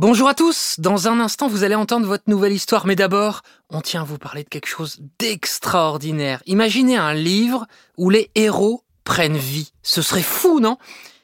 Bonjour à tous, dans un instant vous allez entendre votre nouvelle histoire, mais d'abord on tient à vous parler de quelque chose d'extraordinaire. Imaginez un livre où les héros prennent vie. Ce serait fou, non?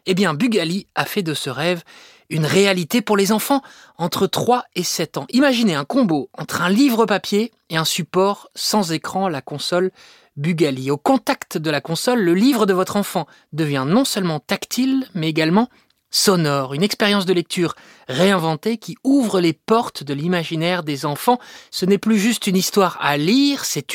Eh bien Bugali a fait de ce rêve une réalité pour les enfants entre 3 et 7 ans. Imaginez un combo entre un livre papier et un support sans écran, la console Bugali. Au contact de la console, le livre de votre enfant devient non seulement tactile, mais également sonore, une expérience de lecture réinventée qui ouvre les portes de l'imaginaire des enfants. Ce n'est plus juste une histoire à lire, c'est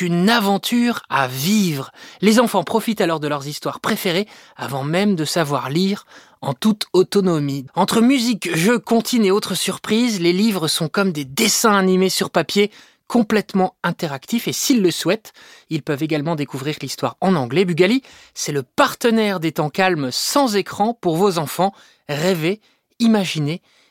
une aventure à vivre. Les enfants profitent alors de leurs histoires préférées avant même de savoir lire en toute autonomie. Entre musique, jeux, comptines et autres surprises, les livres sont comme des dessins animés sur papier complètement interactifs et s'ils le souhaitent, ils peuvent également découvrir l'histoire en anglais. Bugali, c'est le partenaire des temps calmes sans écran pour vos enfants. Rêver, imaginer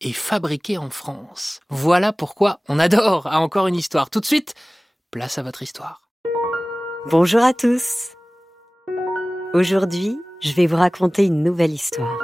et fabriquer en France. Voilà pourquoi on adore à encore une histoire. Tout de suite, place à votre histoire. Bonjour à tous. Aujourd'hui, je vais vous raconter une nouvelle histoire.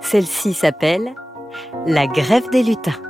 Celle-ci s'appelle La grève des lutins.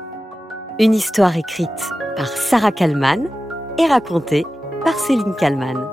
Une histoire écrite par Sarah Kalman et racontée par Céline Kalman.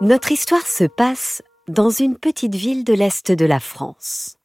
Notre histoire se passe dans une petite ville de l'Est de la France.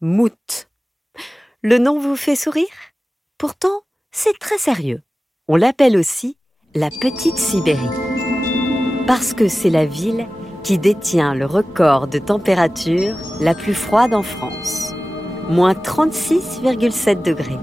Mout. Le nom vous fait sourire? Pourtant, c'est très sérieux. On l'appelle aussi la Petite Sibérie. Parce que c'est la ville qui détient le record de température la plus froide en France. Moins 36,7 degrés.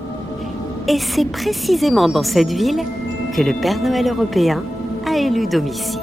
Et c'est précisément dans cette ville que le Père Noël européen a élu domicile.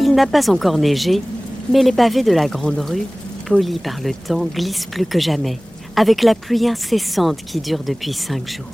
Il n'a pas encore neigé, mais les pavés de la grande rue, polis par le temps, glissent plus que jamais, avec la pluie incessante qui dure depuis cinq jours.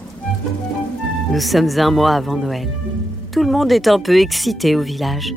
Nous sommes un mois avant Noël. Tout le monde est un peu excité au village.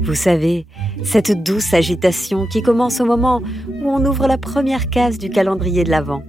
Vous savez, cette douce agitation qui commence au moment où on ouvre la première case du calendrier de l'Avent.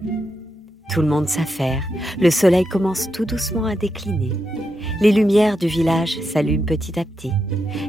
Tout le monde s'affaire. Le soleil commence tout doucement à décliner. Les lumières du village s'allument petit à petit.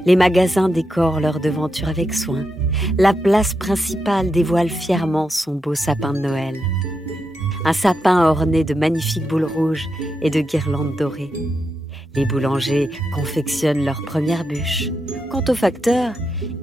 Les magasins décorent leur devanture avec soin. La place principale dévoile fièrement son beau sapin de Noël. Un sapin orné de magnifiques boules rouges et de guirlandes dorées. Les boulangers confectionnent leurs premières bûches. Quant au facteur,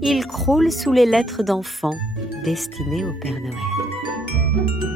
il croule sous les lettres d'enfants destinées au Père Noël.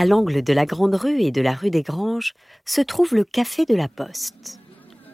À l'angle de la Grande Rue et de la rue des Granges se trouve le Café de la Poste.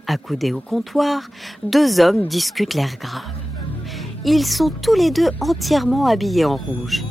Accoudés au comptoir, deux hommes discutent l'air grave. Ils sont tous les deux entièrement habillés en rouge.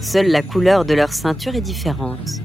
Seule la couleur de leur ceinture est différente.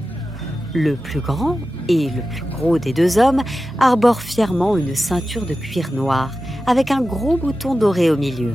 Le plus grand et le plus gros des deux hommes arbore fièrement une ceinture de cuir noir avec un gros bouton doré au milieu.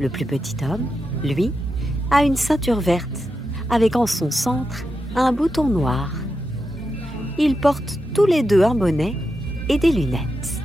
Le plus petit homme, lui, a une ceinture verte avec en son centre un bouton noir. Ils portent tous les deux un bonnet et des lunettes.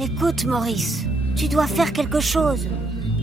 Écoute, Maurice, tu dois faire quelque chose.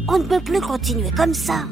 On ne peut plus continuer comme ça.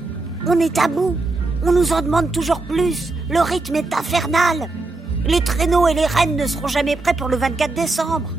On est à bout. On nous en demande toujours plus. Le rythme est infernal. Les traîneaux et les rennes ne seront jamais prêts pour le 24 décembre.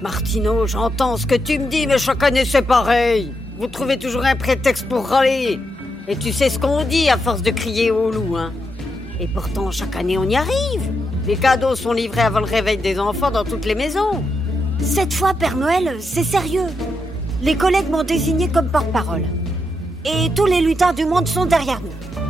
Martino, j'entends ce que tu me dis, mais chaque année c'est pareil. Vous trouvez toujours un prétexte pour râler. Et tu sais ce qu'on dit à force de crier au loup, hein. Et pourtant, chaque année, on y arrive. Les cadeaux sont livrés avant le réveil des enfants dans toutes les maisons. Cette fois, Père Noël, c'est sérieux. Les collègues m'ont désigné comme porte-parole. Et tous les lutins du monde sont derrière nous.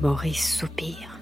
Maurice soupire.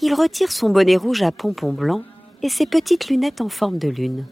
Il retire son bonnet rouge à pompons blancs et ses petites lunettes en forme de lune.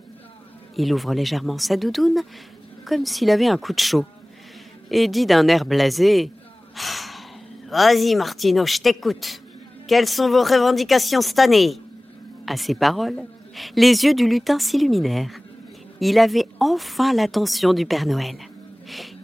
Il ouvre légèrement sa doudoune, comme s'il avait un coup de chaud et dit d'un air blasé Vas-y, Martino, je t'écoute. Quelles sont vos revendications cette année? À ces paroles, les yeux du lutin s'illuminèrent. Il avait enfin l'attention du Père Noël.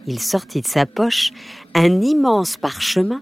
Il sortit de sa poche un immense parchemin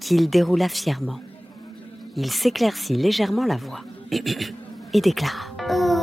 qu'il déroula fièrement. Il s'éclaircit légèrement la voix et déclara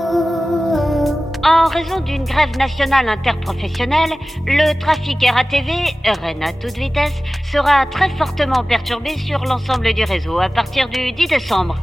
En raison d'une grève nationale interprofessionnelle, le trafic RATV, Rennes à toute vitesse, sera très fortement perturbé sur l'ensemble du réseau à partir du 10 décembre.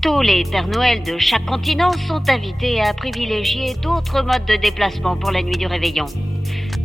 Tous les Pères Noël de chaque continent sont invités à privilégier d'autres modes de déplacement pour la nuit du réveillon.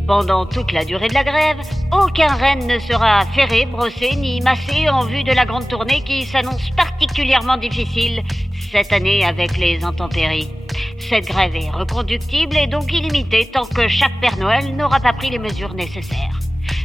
Pendant toute la durée de la grève, aucun reine ne sera ferré, brossé ni massé en vue de la grande tournée qui s'annonce particulièrement difficile cette année avec les intempéries. Cette grève est reconductible et donc illimitée tant que chaque Père Noël n'aura pas pris les mesures nécessaires.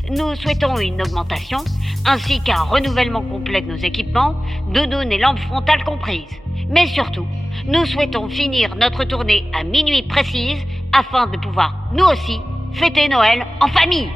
Nous souhaitons une augmentation ainsi qu'un renouvellement complet de nos équipements, doudounes et lampes frontales comprises. Mais surtout, nous souhaitons finir notre tournée à minuit précise afin de pouvoir, nous aussi, fêter Noël en famille.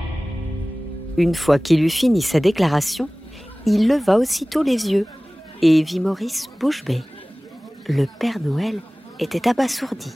Une fois qu'il eut fini sa déclaration, il leva aussitôt les yeux et vit Maurice bouche bée. Le Père Noël était abasourdi.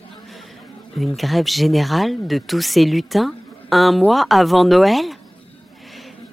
Une grève générale de tous ces lutins un mois avant Noël?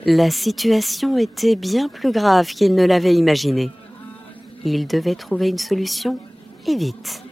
La situation était bien plus grave qu'il ne l'avait imaginé. Il devait trouver une solution et vite.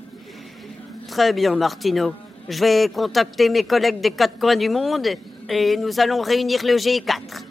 Très bien, Martino. Je vais contacter mes collègues des quatre coins du monde et nous allons réunir le G4.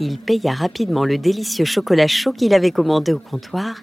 Il paya rapidement le délicieux chocolat chaud qu'il avait commandé au comptoir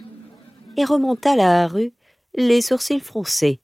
et remonta la rue, les sourcils froncés.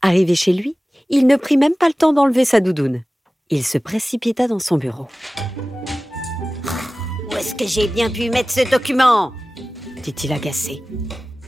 Arrivé chez lui, il ne prit même pas le temps d'enlever sa doudoune. Il se précipita dans son bureau. Où est-ce que j'ai bien pu mettre ce document? dit-il agacé.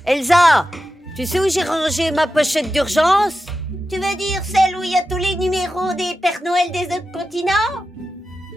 Elsa, tu sais où j'ai rangé ma pochette d'urgence? Tu veux dire celle où il y a tous les numéros des Pères Noël des autres continents?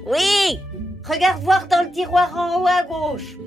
Oui Regarde voir dans le tiroir en haut à gauche,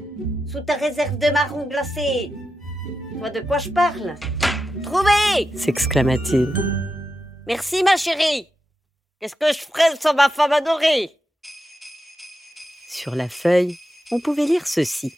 sous ta réserve de marron glacé. Vois de quoi je parle Trouvé s'exclama-t-il. Merci ma chérie. Qu'est-ce que je ferais sans ma femme adorée? Sur la feuille, on pouvait lire ceci.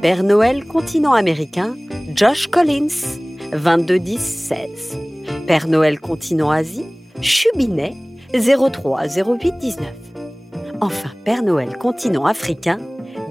Père Noël continent américain, Josh Collins, 221016. Père Noël continent Asie, Chubinet, 030819. Enfin, Père Noël continent africain,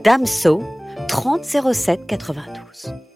Damso, 300792.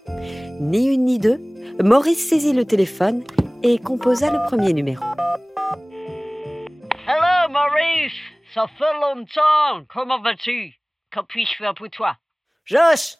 Ni une ni deux, Maurice saisit le téléphone et composa le premier numéro. Hello Maurice, ça fait longtemps. Comment vas-tu? Que puis-je faire pour toi? Josh,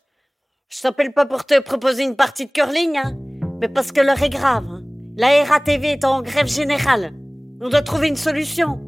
je t'appelle pas pour te proposer une partie de curling, hein, mais parce que l'heure est grave. hein. La RATV est en grève générale. On doit trouver une solution.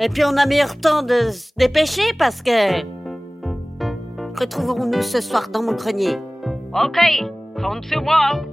Et puis on a meilleur temps de se dépêcher parce que... Retrouvons-nous ce soir dans mon grenier. Ok, compte sur moi.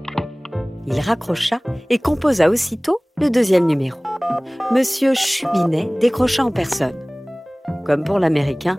Il raccrocha et composa aussitôt le deuxième numéro. Monsieur Chubinet décrocha en personne. Comme pour l'Américain,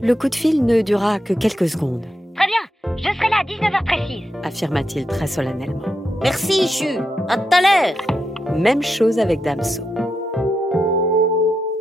le coup de fil ne dura que quelques secondes, Très bien, je serai là à 19h précise. affirma-t-il très solennellement. Merci, Chu. À tout à l'heure. Même chose avec Damso.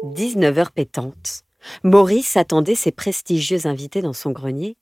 19 heures pétantes. Maurice attendait ses prestigieux invités dans son grenier,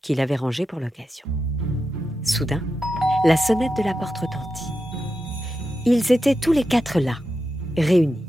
qu'il avait rangé pour l'occasion. Soudain, la sonnette de la porte retentit. Ils étaient tous les quatre là, réunis,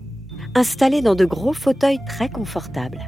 installés dans de gros fauteuils très confortables.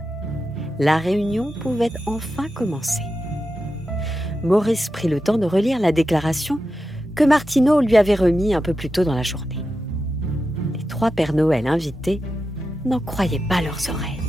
La réunion pouvait enfin commencer. Maurice prit le temps de relire la déclaration que Martineau lui avait remis un peu plus tôt dans la journée. Les trois Pères Noël invités n'en croyaient pas leurs oreilles.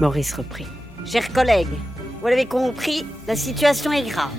Maurice reprit. Chers collègues, vous l'avez compris, la situation est grave.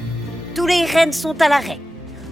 Tous les rennes sont à l'arrêt.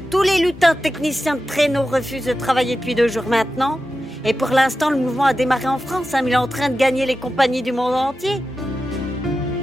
Tous les lutins techniciens de traîneau refusent de travailler depuis deux jours maintenant. Et pour l'instant, le mouvement a démarré en France, hein, mais il est en train de gagner les compagnies du monde entier.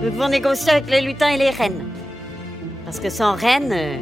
Nous devons négocier avec les lutins et les rennes. Parce que sans rennes, euh,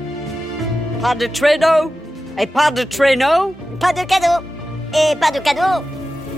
pas de traîneau et pas de traîneau. Pas de cadeau. Et pas de cadeau.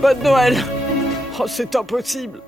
Pas de Noël Oh, c'est impossible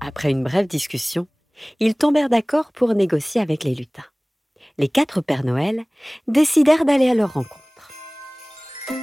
Après une brève discussion, ils tombèrent d'accord pour négocier avec les lutins. Les quatre Pères Noël décidèrent d'aller à leur rencontre.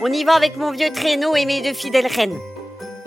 On y va avec mon vieux traîneau et mes deux fidèles rennes.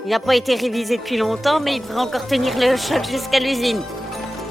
Il n'a pas été révisé depuis longtemps, mais il devrait encore tenir le choc jusqu'à l'usine.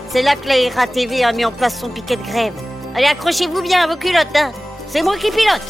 C'est là que la RATV a mis en place son piquet de grève. Allez, accrochez-vous bien à vos culottes, hein. C'est moi qui pilote.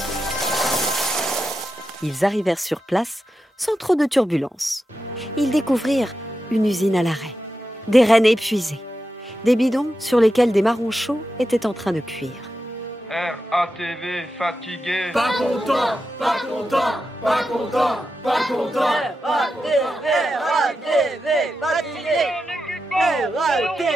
Ils arrivèrent sur place sans trop de turbulences. Ils découvrirent une usine à l'arrêt, des rennes épuisées, des bidons sur lesquels des marrons chauds étaient en train de cuire. RATV fatigué. Pas content, pas content, pas content, pas content.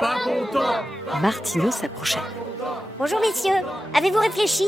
Pas content. Martineau s'approchait. Bonjour messieurs, avez-vous réfléchi?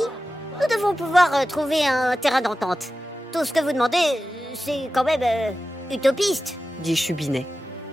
Nous devons pouvoir euh, trouver un terrain d'entente. Tout ce que vous demandez, c'est quand même euh, utopiste. Dit Chubinet.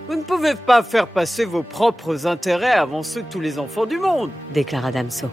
Vous ne pouvez pas faire passer vos propres intérêts avant ceux de tous les enfants du monde. déclara Damso.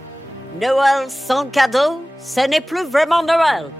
Noël sans cadeau, ce n'est plus vraiment Noël.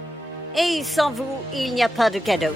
Et sans vous, il n'y a pas de cadeau.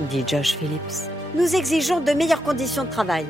dit Josh Phillips. Nous exigeons de meilleures conditions de travail.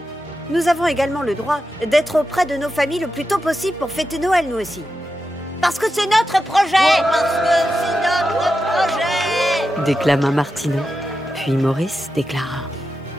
Nous avons également le droit d'être auprès de nos familles le plus tôt possible pour fêter Noël, nous aussi. Parce que c'est notre projet Parce que c'est notre projet déclama Martineau. Puis Maurice déclara.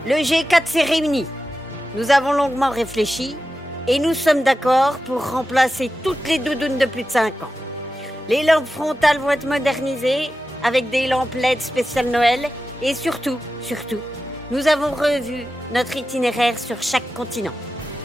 Le G4 s'est réuni. Nous avons longuement réfléchi et nous sommes d'accord pour remplacer toutes les doudounes de plus de 5 ans. Les lampes frontales vont être modernisées avec des lampes LED spéciales Noël et surtout, surtout, nous avons revu notre itinéraire sur chaque continent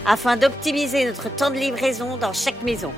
afin d'optimiser notre temps de livraison dans chaque maison.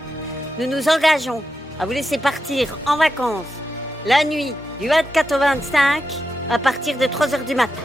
Nous nous engageons à vous laisser partir en vacances la nuit du 24 au 25 à partir de 3 heures du matin.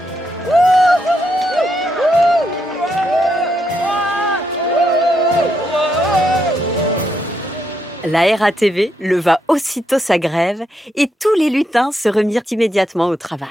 La RATV leva aussitôt sa grève et tous les lutins se remirent immédiatement au travail.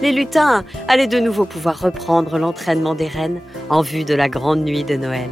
Les lutins allaient de nouveau pouvoir reprendre l'entraînement des rennes en vue de la grande nuit de Noël.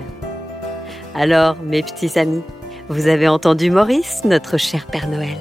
Alors, mes petits amis, vous avez entendu Maurice, notre cher Père Noël.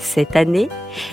Cette année,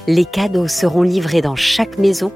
les cadeaux seront livrés dans chaque maison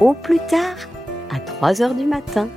au plus tard à 3 heures du matin.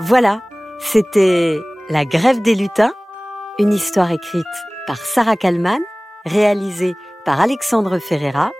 Voilà, c'était La grève des lutins, une histoire écrite par Sarah Kalman, réalisée par Alexandre Ferreira,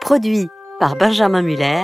produit par Benjamin Muller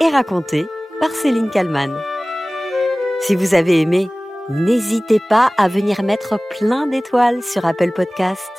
et racontée par Céline Kalman. Si vous avez aimé, n'hésitez pas à venir mettre plein d'étoiles sur Apple Podcast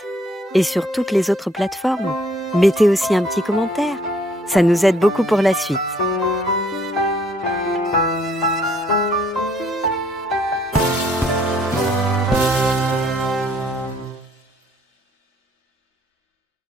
et sur toutes les autres plateformes. Mettez aussi un petit commentaire, ça nous aide beaucoup pour la suite.